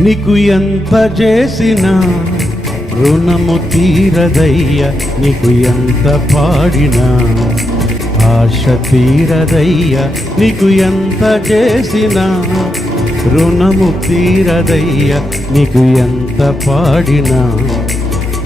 నీకు ఎంత చేసినా రుణము తీరదయ్య. నీకు ఎంత పాడినా ఆశ తీరదయ్య. నీకు ఎంత చేసినా రుణము తీరదయ్య. నీకు ఎంత పాడినా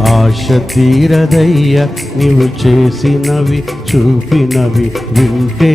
ఆశ తీరదయ్య. నీవు చేసినవి చూపినవి వింటే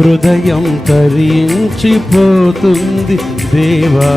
హృదయం తరించిపోతుంది దేవా.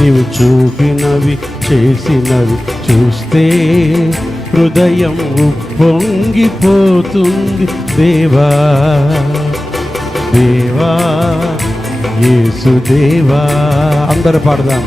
నీవు చూపినవి చేసినవి చూస్తే హృదయం ఉప్పొంగిపోతుంది దేవా. దేవా యేసు దేవా. అందరు పాడదాం.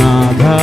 నాథా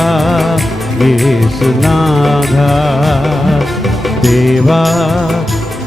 యేసు నాథా. దేవా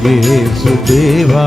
యేసు దేవా.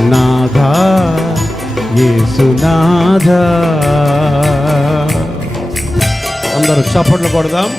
నాథా యేసు నాథా. అందరూ చప్పట్లు కొడదాం.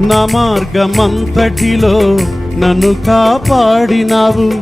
నా మార్గమంతటిలో నన్ను కాపాడినావు.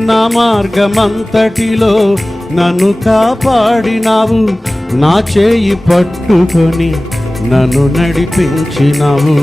నా మార్గమంతటిలో నన్ను కాపాడినావు. నా చేయి పట్టుకొని నన్ను నడిపించినావు.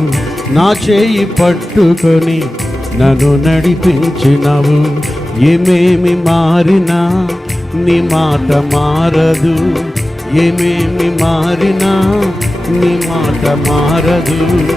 నా చేయి పట్టుకొని నన్ను నడిపించినావు. ఏమేమి మారినా నీ మాట మారదు. ఏమేమి మారినా నీ మాట మారదు.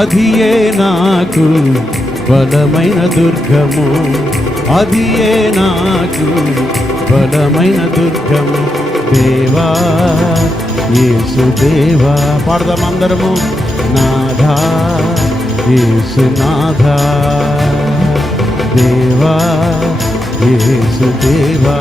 అది ఏ నాకు బలమైన దుర్గము? అది ఏ నాకు బలమైన దుర్గము? దేవా యేసు దేవా. పాడదాం అందరము. నాథా యేసు నాథా. దేవా యేసు దేవా.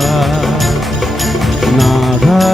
నాథా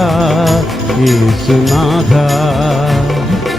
యేసునాథా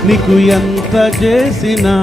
నీకు ఎంత చేసినా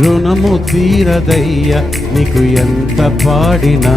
రుణము తీరదయ్య నీకు ఎంత పాడినా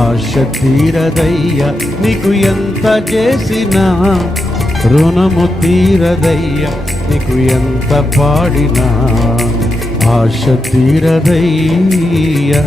ఆశ తీరదయ్య నీకు ఎంత చేసినా రుణము తీరదయ్య నీకు ఎంత పాడినా ఆశ తీరదయ్యా.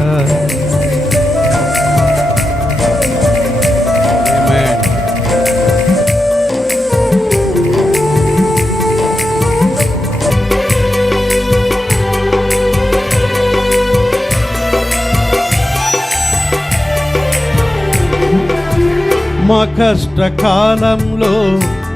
మా కష్టకాలంలో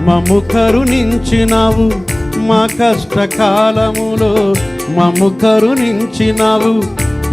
మము కరుణించినావు. మా కష్టకాలములో మము కరుణించినావు.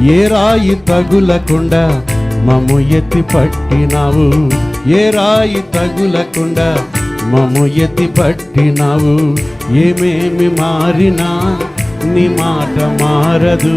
ఏ రాయి తగులకుండా మము ఎత్తి పట్టినావు. ఏ రాయి తగులకుండా మము ఎత్తి పట్టినావు. ఏమేమి మారినా నీ మాట మారదు.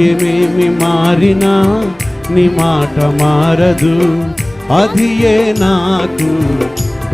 ఏమేమి మారినా నీ మాట మారదు. అధియే నాకు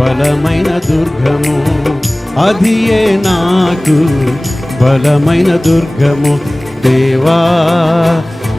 బలమైన దుర్గము. అధియే నాకు బలమైన దుర్గము. దేవా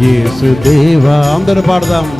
యేసు దేవా అందరూ పాడదాం.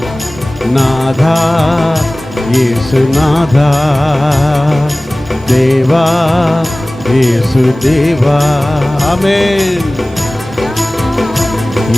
నాథా యేసు నాథా. దేవా యేసు దేవా. ఆమేన్.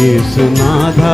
యేసునాథా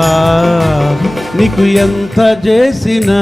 నీకు ఎంత చేసినా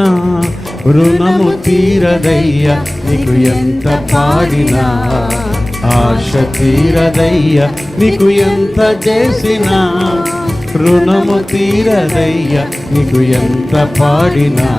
రుణము తీరదయ్య నీకు ఎంత పాడినా ఆశ తీరదయ్య నీకు ఎంత చేసినా రుణము తీరదయ్య నీకు ఎంత పాడినా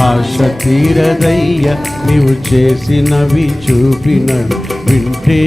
ఆశ తీరదయ్య నీవు చేసినవి చూపినవి వింటే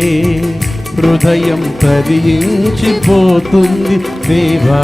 హృదయం తరించిపోతుంది దేవా.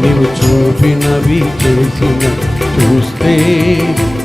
నీవు చూపినవి చేసిన చూస్తే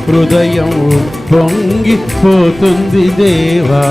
హృదయం పొంగిపోతుంది దేవా.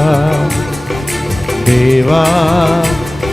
దేవా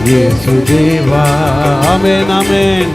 యేసు దేవా. ఆమేన్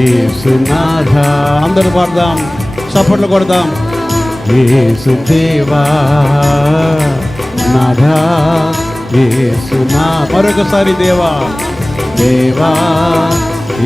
యేసునాథ అందరూ పాడదాం చప్పట్లు కొడదాం. ఏసు దేవా. నాథా ఏసునా మరొకసారి దేవా దేవా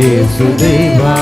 యేసుదేవా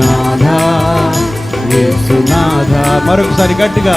నాథా యేసునాథా మరొకసారి గట్టిగా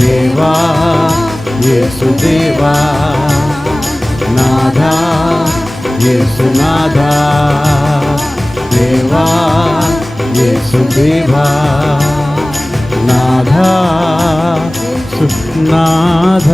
దేవా యేసుదేవా నాథా యేసునాథా దేవా యేసుదేవా నాథా నాథ.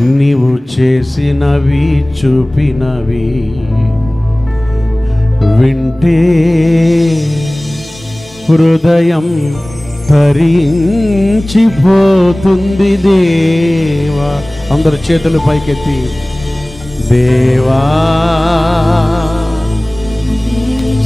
నీవు చేసినవి చూపినవి వింటే హృదయం తరించిపోతుంది దేవా. అందరు చేతులు పైకెత్తి. దేవా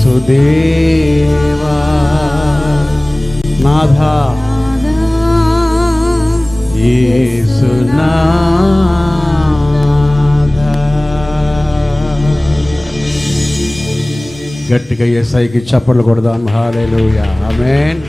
సుదేవా గట్టిగా ఏసైకి చప్పట్లు కొడదాం. హాలేలుయా. ఆమెన్.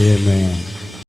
ఏమే